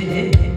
day.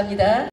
감사합니다.